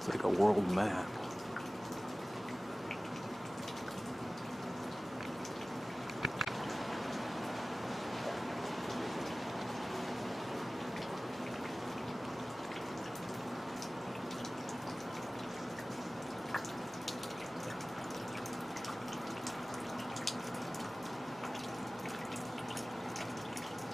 It's like a world map.